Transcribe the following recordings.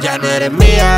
Ya no eres mía,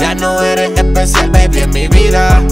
ya no eres especial, baby, en mi vida.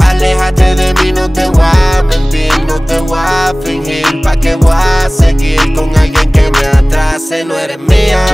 Aléjate de mí, no te voy a mentir, no te voy a fingir. ¿Pa' que voy a seguir con alguien que me atrase? No eres mía,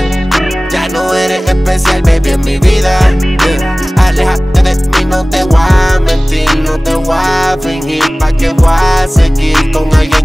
ya no eres especial, baby, en mi vida. Yeah. Aléjate de mí, no te voy a mentir, no te voy a fingir. ¿Pa' que voy a seguir con alguien?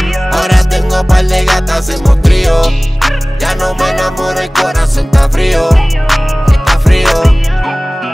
Río. Ahora tengo par de gatas, hacemos trío. Ya no me enamoro, el corazón está frío. Está frío.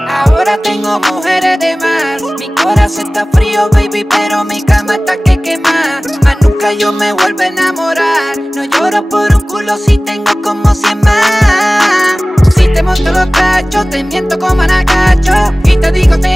Ahora tengo mujeres de más. Mi corazón está frío, baby, pero mi cama está que quema. Más nunca yo me vuelvo a enamorar. No lloro por un culo si tengo como cien más. Si te monto los cachos, te miento como anacacho. Y te digo te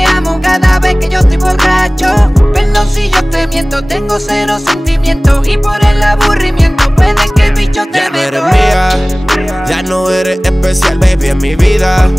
cada vez que yo estoy borracho. Perdón si yo te miento, tengo cero sentimiento. Y por el aburrimiento, puede que el bicho te Ya no eres mía, ya no eres especial, baby, en mi vida.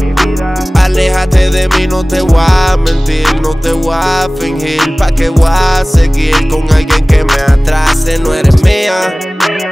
Aléjate de mí, no te voy a mentir, no te voy a fingir. ¿Pa' que voy a seguir con alguien que me atrase? No eres mía,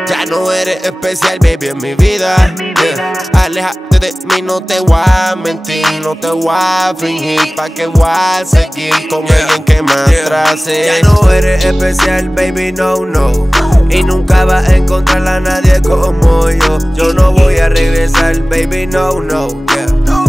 ya no eres especial, baby, en mi vida. Yeah. Aléjate de mí, no te voy a mentir, no te voy a fingir. ¿Pa' que voy a seguir con alguien que me atrase? Ya no eres especial, baby, no, no. Y nunca vas a encontrar a nadie como yo. Yo no voy a regresar, baby, no, no. Yeah.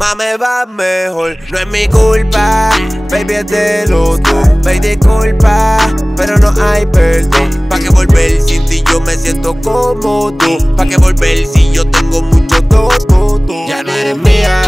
Más me va mejor. No es mi culpa, baby, es de los dos. Baby, disculpa, pero no hay perdón. ¿Pa' qué volver sin ti? Yo me siento como tú. ¿Pa' qué volver si yo tengo mucho todo? Ya no eres mía,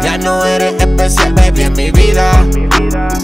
ya no eres especial, baby, en mi vida.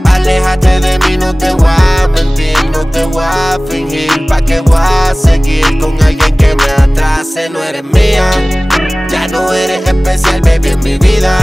Aléjate de mí, no te voy a mentir, no te voy a fingir. ¿Pa' que voy a seguir con alguien que me atrase? No eres mía, ya no eres especial, baby,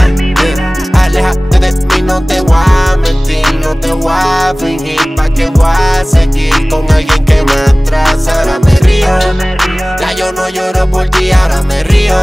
en mi vida. Yeah. Aléjate de mí, no te voy a mentir, no te voy a fingir. ¿Pa' que voy a seguir con alguien que me atrase? Ahora me río, ya yo no lloro por ti, ahora me río.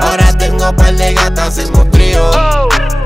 Ahora tengo par de gatas, hacemos trío.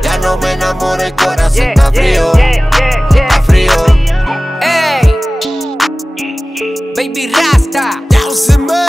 Ya no me enamoro, el corazón está frío. Está frío. Ey, Baby Rasta, Yáuseme.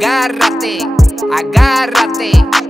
Agárrate, agárrate.